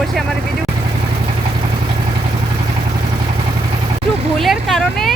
বসে আমার ভিডিও একটু ভুলের কারণে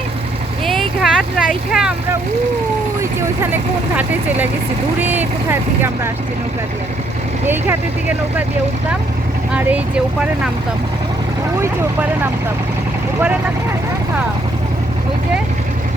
এই ঘাট রাইখা আমরা উই যে ওইখানে কোন ঘাটে চলে গেছি। দূরে কোথায় থেকে আমরা আসছি নৌকা দিয়ে? এই ঘাটের থেকে নৌকা দিয়ে উঠতাম আর এই যে ওপারে নামতাম। ওই যে ওপারে নামতাম। ওপারে নামতাম ওই যে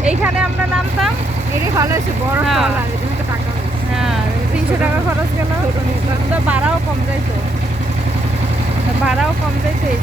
এইখানে আমরা নামতাম। এটি ভালো আছে বড় হ্যাঁ।, হ্যাঁ। তিনশো টাকা খরচ গেল। তো ভাড়াও কম যাইতো। ভাড়াও কম যাইতো এই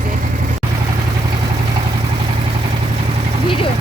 ভিডিও।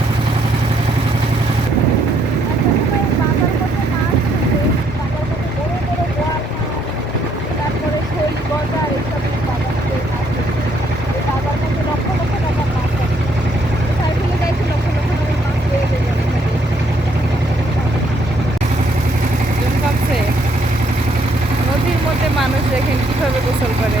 দেখেন কীভাবে গোসল করে।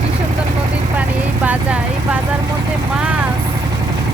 কি সুন্দর নদীর পানি, এই বাজার এই বাজার মধ্যে মাছ।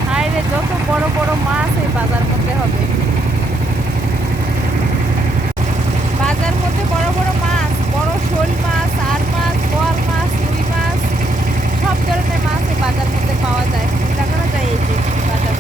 হায়রে, যত বড় বড় মাছ এই বাজার মধ্যে বড় বড় মাছ বড় শোল মাছ আর মাছ বোয়াল মাছ রুই মাছ সব ধরনের মাছ এই বাজার মধ্যে পাওয়া যায় চিন্তা করা যায় এই যে বাজার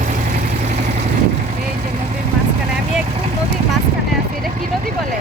এই যে নদীর মাঝখানে আমি একদম নদীর মাঝখানে আছি এটা কি নদী বলে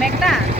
মেঘনা মাছ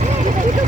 না কি নদী বলে? হ্যাঁ কি গো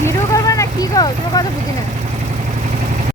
ভিডিও করবে না কি গো? তোমার কথা বুঝি না।